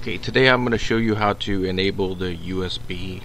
Okay, today I'm going to show you how to enable the USB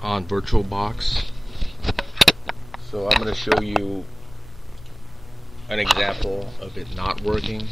on VirtualBox. So I'm going to show you an example of it not working.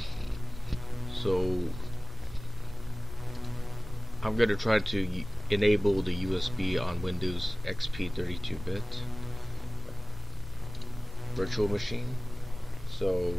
So I'm going to try to enable the USB on Windows XP 32-bit virtual machine. So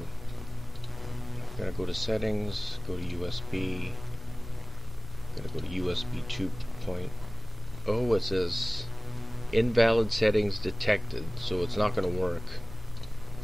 Gonna go to settings, go to USB, gonna go to USB 2.0. It says invalid settings detected, so it's not gonna work.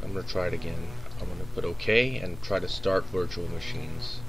I'm gonna try it again. I'm gonna put OK and try to start virtual machines.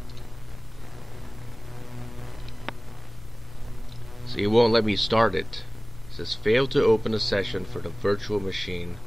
See, it won't let me start it. It says fail to open a session for the virtual machine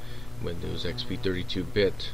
Windows XP 32-bit.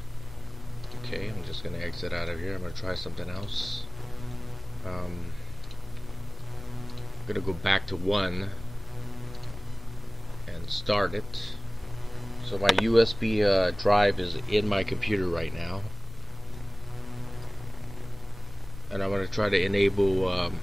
Okay, I'm just to exit out of here. I'm to try something else. Um, I'm to go back to 1 and start it. So my USB uh, drive is in my computer right now. And I'm to try to enable um,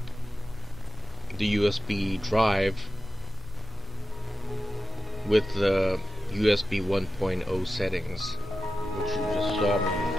the USB drive with the USB 1.0 settings, which you just saw me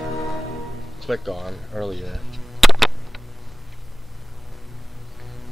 click on earlier.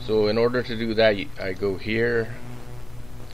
So in order to do that, I go here,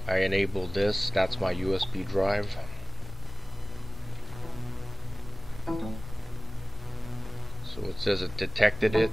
I enable this, that's my USB drive. So it says it detected it.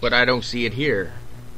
But I don't see it here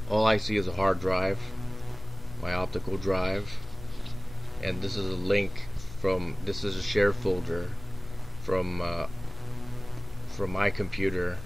all I see is a hard drive, my optical drive, and this is a link from this is a share folder from uh, from my computer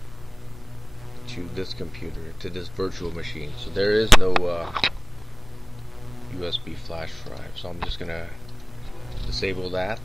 to this computer to this virtual machine. So there is no uh, USB flash drive. So I'm just gonna disable that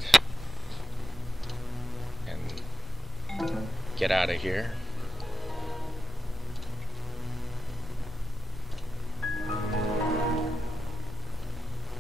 and get out of here.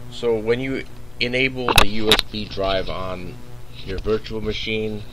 So when you enable the USB drive on your virtual machine,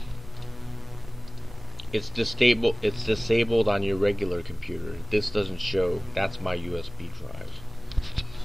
it's disabled it's disabled on your regular computer. This doesn't show. That's my USB drive.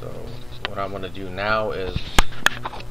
So what I'm gonna do now is I'm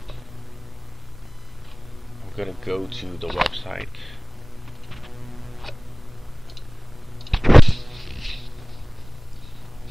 gonna go to the website.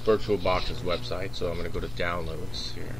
VirtualBox's website, so I'm gonna go to downloads here.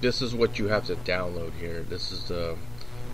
This is what you have to download here. This is the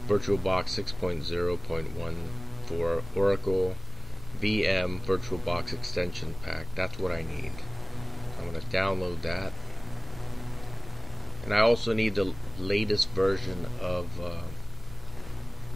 VirtualBox 6.0.1 for Oracle VM VirtualBox extension pack. That's what I need. I'm going to download that. And I also need the latest version of uh,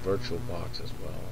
VirtualBox as well.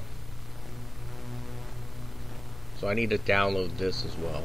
So I need to download this as well.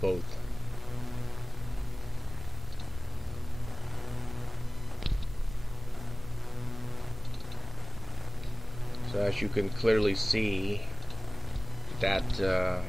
Both. So as you can clearly see that uh,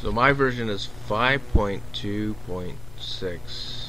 So my version is 5.2.6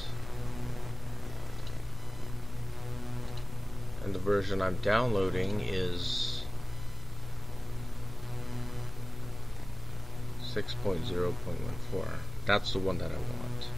and the version I'm downloading is 6.0.14. That's the one that I want.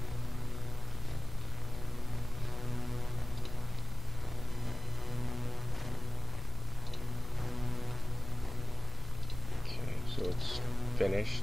Okay, so it's finished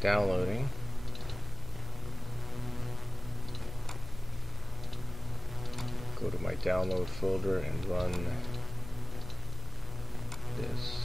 downloading. Go to my download folder and run this.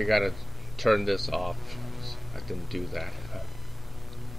I gotta turn this off. I didn't do that.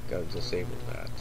Gotta disable that.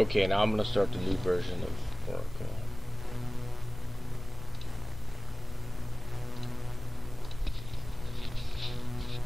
Okay, now I'm gonna start the new version of Oracle.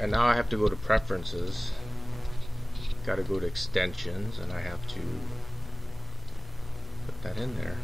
And now I have to go to preferences. Gotta go to extensions and I have to put that in there.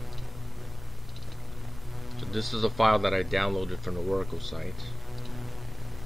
So this is a file that I downloaded from the Oracle site.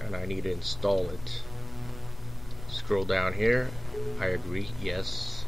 And I need to install it. Scroll down here. I agree. Yes.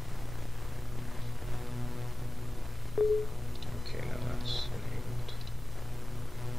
Okay, now that's enabled.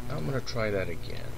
Now I'm going to try that again.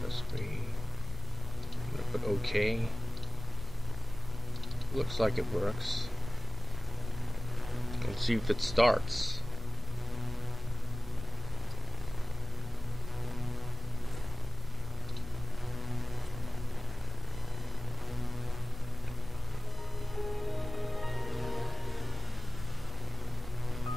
USB. I'm going to put OK. Looks like it works. Let's see if it starts.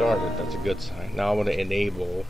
Started. That's a good sign. Now I want to enable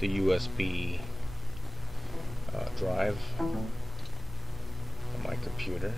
the USB uh, drive on my computer.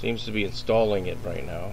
Seems to be installing it right now.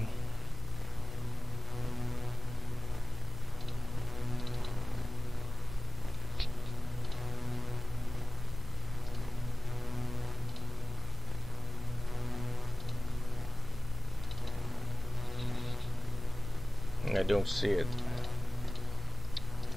Don't see it.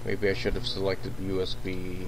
Maybe I should have selected USB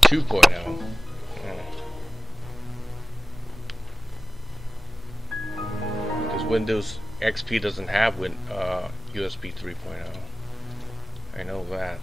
2.0. Because Windows XP doesn't have win uh, USB 3.0. I know that.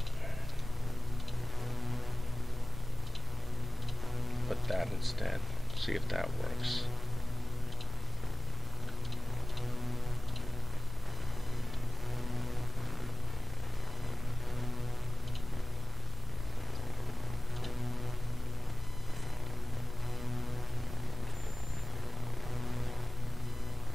Put that instead. See if that works.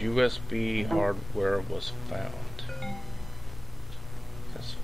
USB hardware was found. That's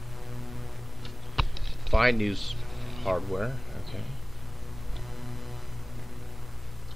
find news hardware. Okay.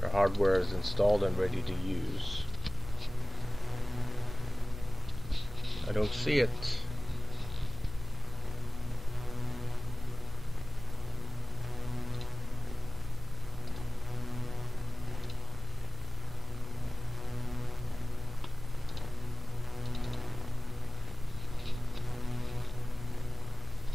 Your hardware is installed and ready to use. I don't see it.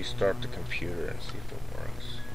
Restart the computer and see if it works.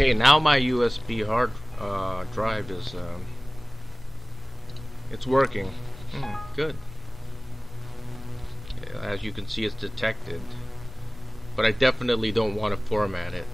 Okay, now my USB hard uh, drive is um, it's working. Hmm, good. As you can see, it's detected, but I definitely don't want to format it.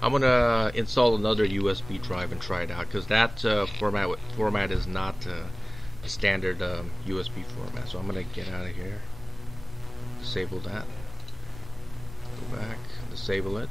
I'm gonna install another USB drive and try it out because that uh, format format is not uh, a standard um, USB format. So I'm gonna get out of here, disable that, go back, disable it.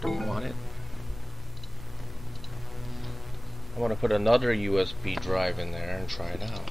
Don't want it. I want to put another USB drive in there and try it out.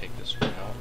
Take this one out.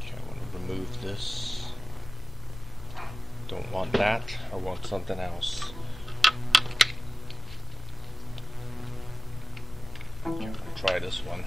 Okay, I want to remove this. Don't want that. I want something else. Try this one.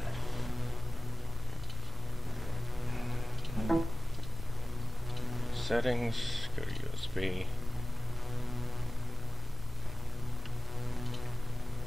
Settings, go to USB.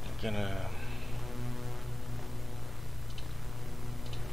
I'm gonna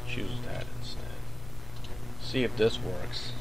choose that instead. See if this works.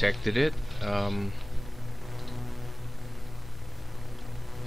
Detected it. Um,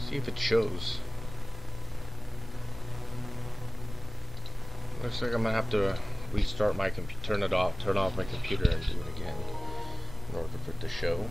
see if it shows. Looks like I'm gonna have to restart my computer, turn it off, turn off my computer and do it again in order for it to show.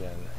Again.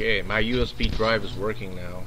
Okay, my USB drive is working now.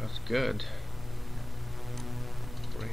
That's good. Great.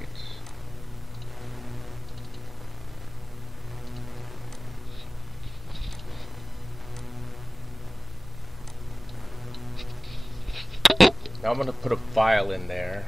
Now I'm going to put a file in there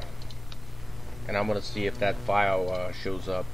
and I'm going to see if that file uh, shows up.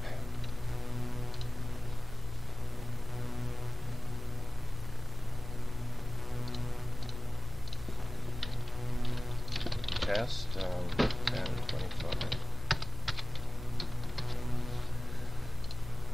25.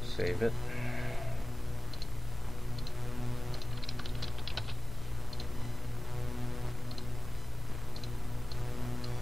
Save it.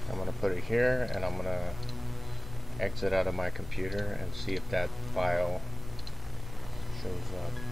I'm going to put it here and I'm going to exit out of my computer and see if that file shows up.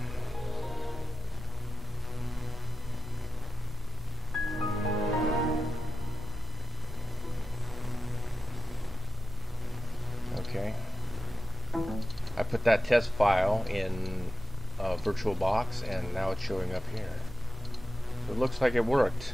Put that test file in VirtualBox and now it's showing up here. So it looks like it worked.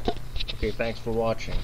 Okay, thanks for watching.